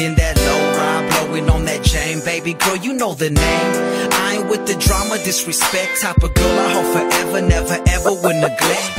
in that low ride, blowing on that chain, baby girl, you know the name. I ain't with the drama, disrespect type of girl. I hope forever, never ever will neglect.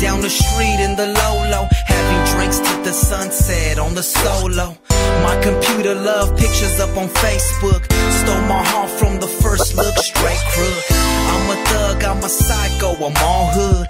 Down the street in the low low, having drinks till the sunset on the solo. My computer love pictures up on Facebook. Stole my heart from the first look, straight crook. I'm a thug, I'm a psycho, I'm all hood.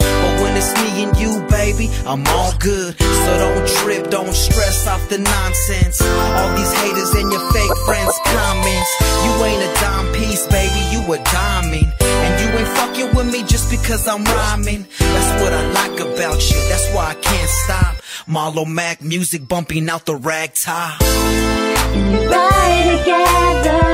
It's me and you, baby, I'm all good. So don't trip, don't stress off the nonsense. All these haters and your fake friends' comments. You ain't a dime piece, baby, you a diamond. And you ain't fucking with me just because I'm rhyming. That's what I like about you, that's why I can't stop. Malow Mac music bumping out the ragtop. And we ride together,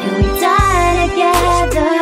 and we die together.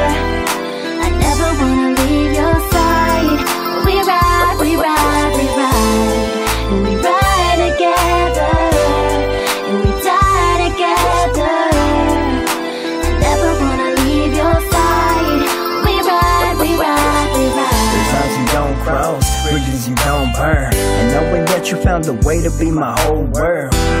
You found a way to be my whole world.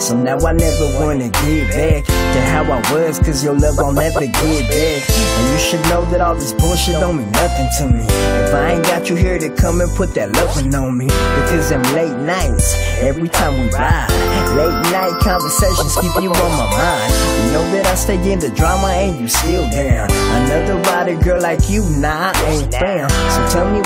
So now I never wanna get back to how I was, cause your love I'll never get back. And you should know that all this bullshit don't mean nothing to me. If I ain't got you here to come and put that loving on me, because them late nights, every time we ride, late night conversations keep you on my mind. You know that I stay in the drama and you still down. Another rider girl like you, nah, I ain't found. So tell me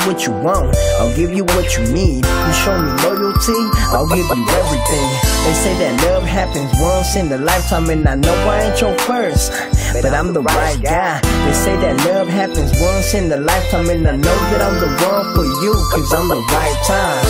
what you want, I'll give you what you need. You show me loyalty, I'll give you everything. They say that love happens once in a lifetime, and I know I ain't your first, but I'm the right guy. They say that love happens once in a lifetime, and I know that I'm the one for you, cause I'm the right time.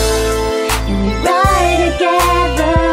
Ride together,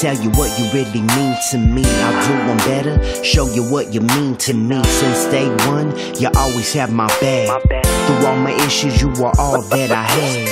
tell you what you really mean to me. I'll do one better, show you what you mean to me. Since day one, you always have my back. Through all my issues, you were all that I had.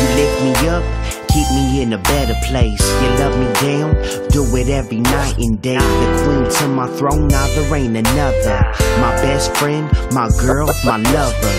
You lift me up, keep me in a better place. You love me down, do it every night and day. The queen to my throne, now there ain't another. My best friend, my girl, my lover.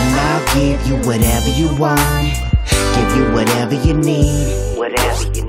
And I'll give you whatever you want, give you whatever you need. Whatever you need.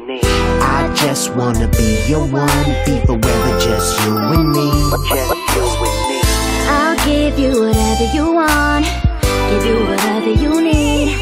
I just wanna be your one, be forever just you and me. Just you and me. I'll give you whatever you want, give you whatever you need.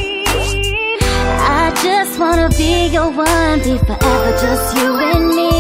I just wanna be your one, be forever just you and me.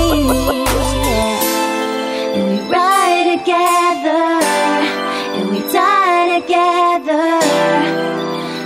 Yeah. And we ride together, and we die together.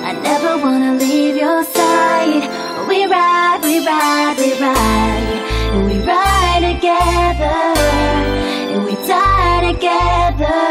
I never wanna leave your side. We ride, we ride, we ride together, and we die together.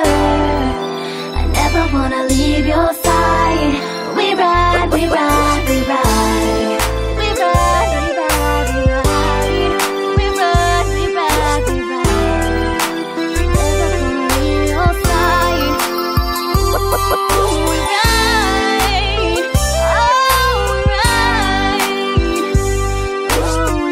I never wanna leave your side. We ride, we ride.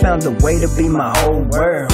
Found a way to be my whole world.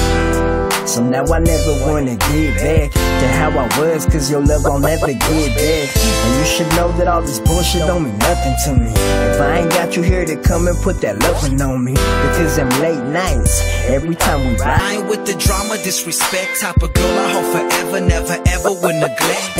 So now I never wanna get back to how I was, cause your love I'll never get back. And you should know that all this bullshit don't mean nothing to me. If I ain't got you here to come and put that loving on me, because them late nights, every time we ride. I ain't with the drama, disrespect. Type of girl I hope forever, never ever will neglect.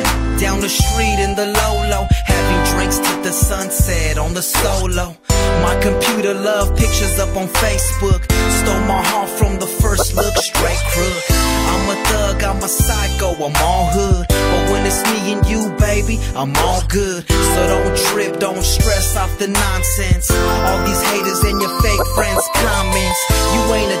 Down the street in the low low, having drinks till the sunset on the solo. My computer love pictures up on Facebook. Stole my heart from the first look, straight crook. I'm a thug, I'm a psycho, I'm all hood. But when it's me and you, baby, I'm all good. So don't trip, don't stress off the nonsense. All these haters and your fake friends' comments. You ain't a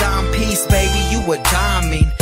dime piece, baby, you a diamond.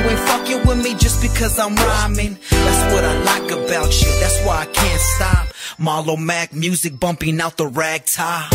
You ain't fucking with me just because I'm rhyming. That's what I like about you, that's why I can't stop. Malow Mac music bumping out the ragtop.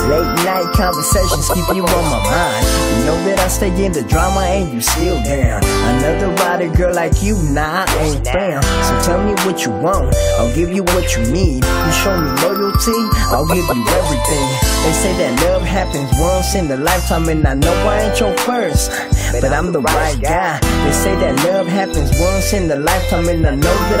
Late night conversations keep you on my mind. You know that I stay in the drama and you still down. Another rider girl like you, nah, I ain't found. So tell me what you want, I'll give you what you need. You show me loyalty, I'll give you everything. They say that love happens once in a lifetime, and I know I ain't your first, but I'm the right guy. They say that love happens once in a lifetime, and I know that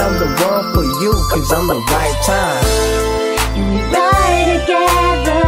I'm the one for you, cause I'm the right time. And we ride together,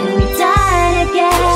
and we die together.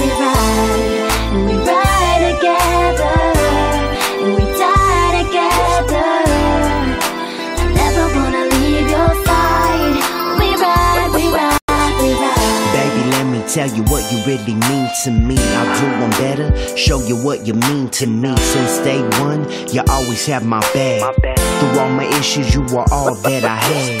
Tell you what you really mean to me. I'll do one better, show you what you mean to me. Since day one, you always have my back. Through all my issues, you were all that I had.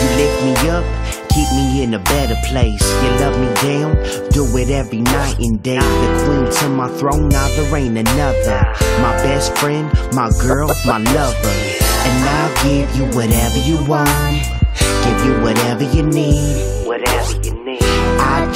You lift me up, keep me in a better place. You love me down, do it every night and day. The queen to my throne, now there ain't another. My best friend, my girl, my lover. And I'll give you whatever you want, give you whatever you need.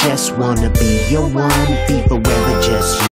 Just wanna be your one, be forever just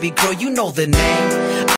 baby girl, you know the name.